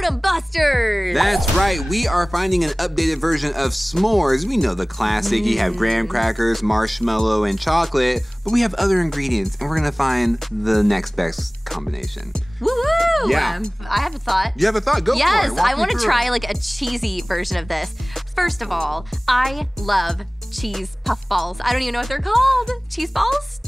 Boredom Busters! That's right. We are finding an updated version of s'mores. We know the classic. You have graham crackers, marshmallow, and chocolate, but we have other ingredients, and we're gonna find the next best combination. Woo woo! Yeah. Um, I have a thought. You have a thought? Go Yes, for it. Walk I want to try it. like a cheesy version of this. First of all, I love cheese puff balls. I don't even know what they're called. Cheese balls?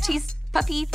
Cheese puffy?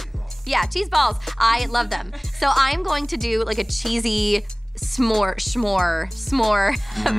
Yeah, cheese balls. I love them. So I'm going to do like a cheesy s'more, s'more, s'more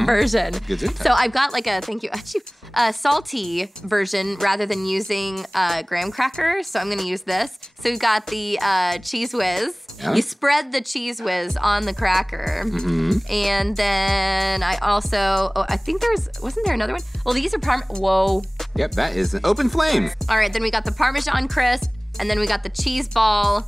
version. Mm-hmm. Good. So I've got like a thank you, a salty version rather than using uh, graham cracker. So I'm going to use this. So we've got the uh, cheese whiz. Yeah. You spread the cheese whiz on the cracker, Mm-hmm. and then I also oh I think there's wasn't there another one? Well, these are parm. Whoa. Yep, that is an open flame. All right, then we got the Parmesan crisp, and then we got the cheese ball,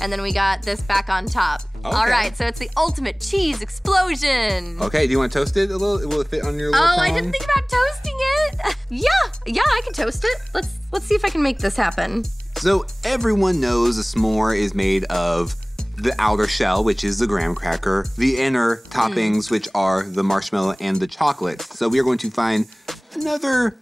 and then we got this back on top. All Okay. right, so it's the ultimate cheese explosion. Okay, do you want to toast it a little? Will it fit on your little Oh, I didn't think about toasting it. yeah, yeah, I can toast it. Let's let's see if I can make this happen. So everyone knows a s'more is made of the outer shell, which is the graham cracker, the inner toppings, mm. which are the marshmallow and the chocolate. So we are going to find another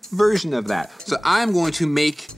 version of that. So I'm going to make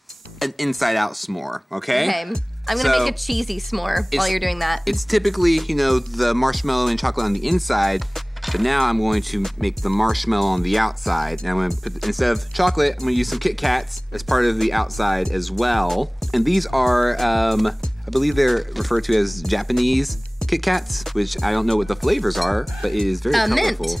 an inside out s'more, okay? Okay, I'm gonna So- make a cheesy s'more while you're doing that. It's typically, you know, the marshmallow and chocolate on the inside, but now I'm going to make the marshmallow on the outside. And I'm to put, instead of chocolate, I'm to use some Kit Kats as part of the outside as well. And these are, um, I believe they're referred to as Japanese Kit Kats, which I don't know what the flavors are, but it is very Uh, mint. colorful.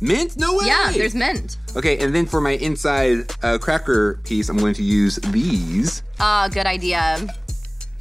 Mint? No way! yeah, there's mint. Okay, and then for my inside uh, cracker piece, I'm going to use these. Ah, good idea.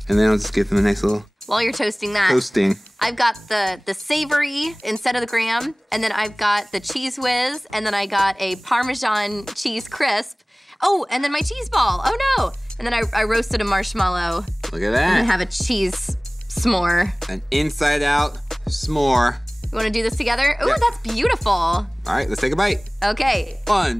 And then I'll just give them a nice little While you're toasting that, toasting. I've got the the savory instead of the graham, and then I've got the cheese whiz, and then I got a Parmesan cheese crisp. Oh, and then my cheese ball. Oh no! And then I, I roasted a marshmallow Look at that. and have a cheese s'more. An inside out s'more. You want to do this together? Ooh, Yeah. that's beautiful. All right, let's take a bite. Okay. One,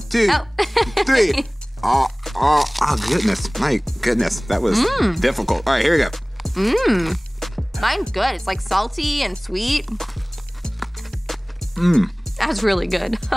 two, Oh. three. Oh, oh, oh, goodness. My goodness. That was Mm. difficult. All right, here we go. Mmm. Mine's good. It's like salty and sweet. Mmm. That's really good.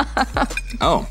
Oh,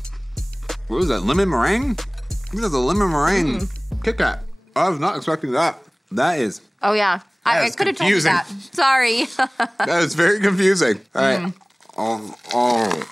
what was that? Lemon meringue? This is a lemon meringue Mm. Kit Kat. I was not expecting that. That is, oh yeah. I, I That's could have told you that. Sorry. that is very confusing. All right. Mm. Oh, oh,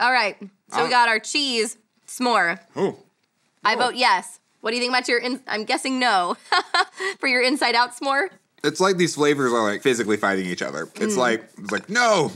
All right. So we Uh, got our cheese s'more. oh. I vote yes. What do you think about your? In- I'm guessing no for your inside out s'more. It's like these flavors are like physically fighting each other. It's like, it's like, no,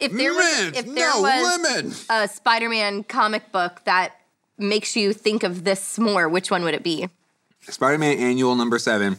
If there was, if there no, was lemon. a Spider-Man comic book that makes you think of this s'more, which one would it be? Spider-Man Annual Number Seven,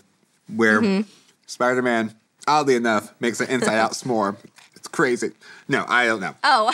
where Mm-hmm. Spider-Man, oddly enough, makes an inside-out s'more. It's crazy. No, I don't know. Oh,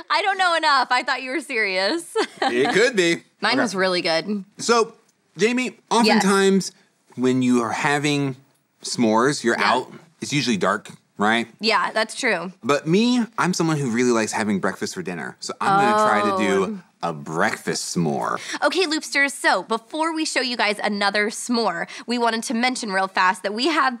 I don't know enough. I thought you were serious. It could be. Mine Okay. was really good. So, Jamie, oftentimes when you are having s'mores, you're Yeah. out. It's usually dark, right? Yeah, that's true. But me, I'm someone who really likes having breakfast for dinner. So I'm gonna try to Oh. do a breakfast s'more. Okay, Loopsters, so before we show you guys another s'more, we wanted to mention real fast that we have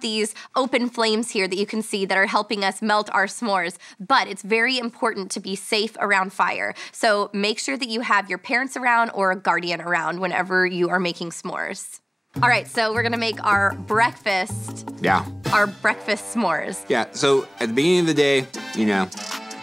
these open flames here that you can see that are helping us melt our s'mores. But it's very important to be safe around fire. So make sure that you have your parents around or a guardian around whenever you are making s'mores. All right, so we're gonna make our breakfast, Yeah. our breakfast s'mores. Yeah. So at the beginning of the day, you know,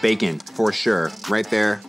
bacon for sure. Right there.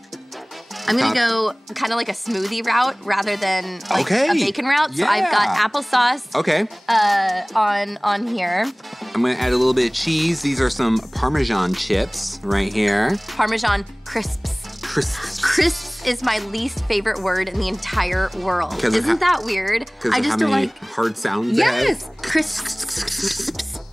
I'm gonna go kind of like a smoothie route rather than like Okay, a bacon route. So I've got applesauce Okay. uh, on on here. I'm gonna add a little bit of cheese. These are some Parmesan chips right here. Parmesan crisps. Crisps. Crisps is my least favorite word in the entire world. Isn't that weird? Because I of just how don't many like. hard sounds. Yes, crisps.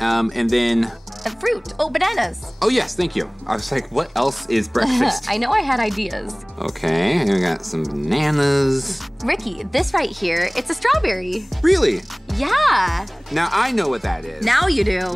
Um, and then, fruit. Oh, bananas. oh yes, thank you. I was like, what else is breakfast? I know I had ideas. okay, and we got some bananas. Ricky, this right here, it's a strawberry. Really? Yeah. Now I know what that is. Now you do.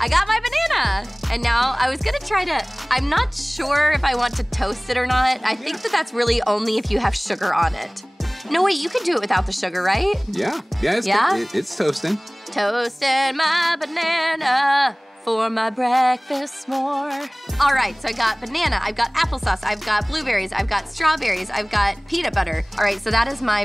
I got my banana. And now I was gonna try to, I'm not sure if I want to toast it or not. I think that that's really only if you have sugar on it. No, wait, you can do it without the sugar, right? Yeah, yeah, it's, Yeah? it- it's toasting. Toasting my banana. for my breakfast s'more. All right, so I got banana, I've got applesauce, I've got blueberries, I've got strawberries, I've got peanut butter. All right, so that is my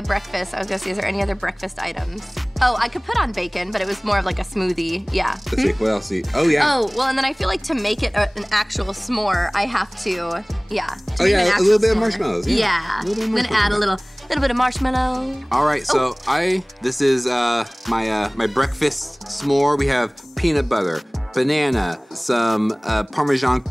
breakfast. I was gonna see, is there any other breakfast items? Oh, I could put on bacon, but it was more of like a smoothie. Yeah. Let's see. What else? See? Oh yeah. Oh, well, and then I feel like to make it a, an actual s'more, I have to, yeah. to Oh, yeah, a little bit of marshmallows, yeah. Yeah. A little bit of I'm gonna add a marshmallows. Little, little bit of marshmallow. All right, so I this is uh my uh my breakfast s'more. We have peanut butter, banana, some uh, Parmesan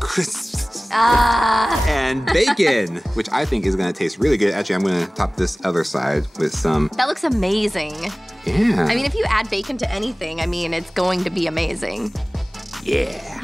crisps, Ah. and bacon, which I think is gonna taste really good. Actually, I'm gonna top this other side with some. That looks amazing. Yeah. I mean, if you add bacon to anything, I mean, it's going to be amazing. yeah.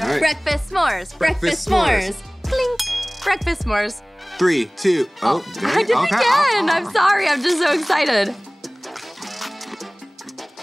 All right. Breakfast s'mores. Breakfast, Breakfast s'mores. s'mores. Clink. Breakfast s'mores. Three, two. Oh, I did it okay. again. I'm sorry. I'm just so excited.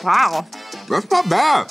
Wow. That's not bad.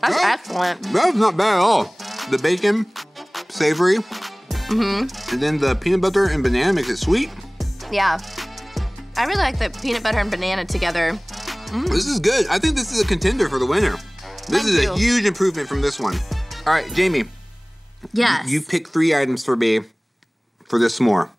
That's Yeah. excellent. That's not bad at all. The bacon, savory, mm-hmm. and then the peanut butter and banana makes it sweet. Yeah. I really like the peanut butter and banana together. This is good. I think this is a contender for the winner. This Thank is you. a huge improvement from this one. All right, Jamie, Yes. you pick three items for me for this s'more.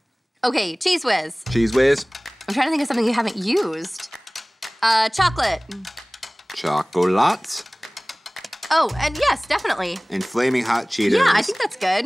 okay, cheese whiz. Cheese whiz, I'm trying to think of something you haven't used. Uh, chocolate. chocolate, Oh, and yes, definitely. and flaming hot Cheetos. Yeah, I think that's good.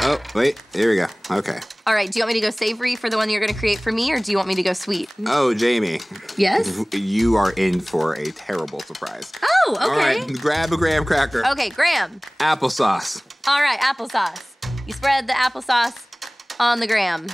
Oh, wait, there we go. Okay. All right, do you want me to go savory for the one you're going to create for me, or do you want me to go sweet? Oh, Jamie, Yes. you are in for a terrible surprise. Oh, okay. right, grab a graham cracker. Okay, Graham. Applesauce. All right, applesauce. You spread the applesauce on the graham.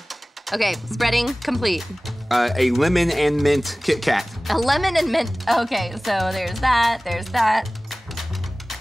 Okay, spreading complete. Uh, a lemon and mint Kit Kat. A lemon and mint. Okay, so there's that, there's that.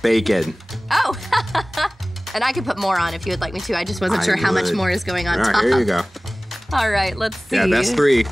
Bacon. Oh, and I could put more on if you would like me to. I just wasn't I sure how much more is going on All top. right, here you go. All right, let's see. Yeah, that's three.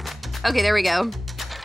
Okay, there we go.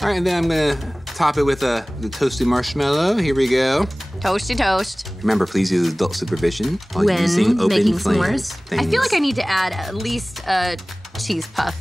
All right, and then I'm gonna top it with uh, the toasted marshmallow. Here we go. Toasty toast. Remember, please use adult supervision while When using open making flames. s'mores. I feel like I need to add at least a cheese puff.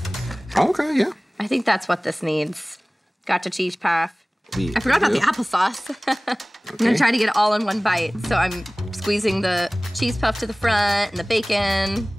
Oh, okay, yeah. I think that's what this needs. Got to cheese puff. We I forgot about the do. applesauce. I'm gonna try to get it all in one bite. So I'm squeezing the cheese puff to the front and the bacon.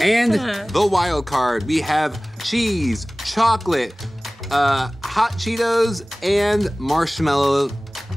And the wild card, we have cheese, chocolate, uh, hot Cheetos, and marshmallow,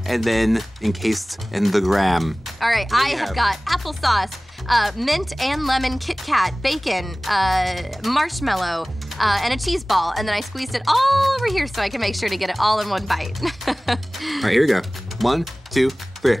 and then encased in the graham. All right, I have have? got applesauce, uh, mint and lemon Kit Kat, bacon, uh, marshmallow, uh, and a cheese ball. And then I squeezed it all over here so I can make sure to get it all in one bite. All right, here we go. One, two, three.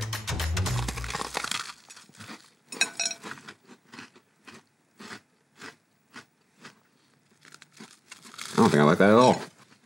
I don't think I like that at all.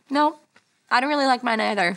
no, I don't really like mine either.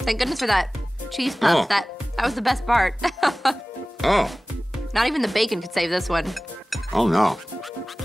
Thank goodness for that cheese puff. Oh. That that was the best part. Oh, Not even the bacon could save this one. oh no.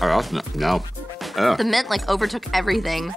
Oh, that's no. no. Ugh. The mint like overtook everything.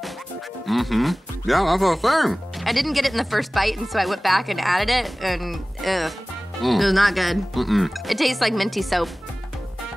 Mm-hmm. Yeah, that's what I'm saying. I didn't get it in the first bite, and so I went back and added it, and ugh, it was not good. Mm-mm. It tastes like minty soap.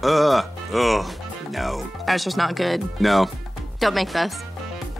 Ugh. Ugh. No. That's just not good. No. Don't make this.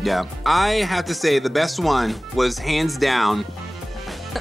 Yeah. I have to say the best one was hands down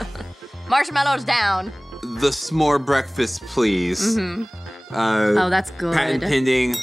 Marshmallows down. the s'more breakfast, please. Uh, Oh, that's good. patent pending,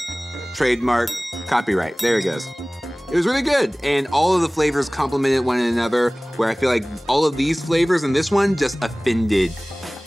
trademark, copyright. There it goes. It was really good, and all of the flavors complemented one another. Where I feel like all of these flavors and this one just offended,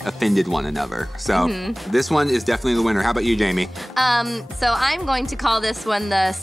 offended one another. So Mm-hmm. this one is definitely the winner. How about you, Jamie? Um, so I'm going to call this one the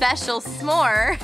special s'more.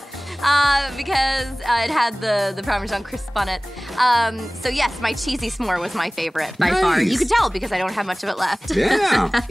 Uh, because uh, it had the, the Parmesan crisp on it. Um, so yes, my cheesy s'more was my favorite by far. You could tell because I don't have much of it left. Yeah.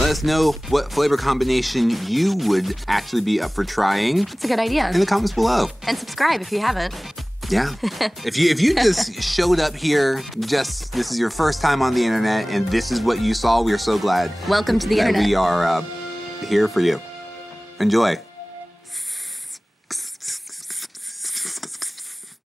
Let us know what flavor combination you would actually be up for trying It's a good idea. in the comments below. And subscribe if you haven't. Yeah. if you if you just showed up here, just this is your first time on the internet, and this is what you saw, we are so glad Welcome to the internet. we are uh, here for you. Enjoy.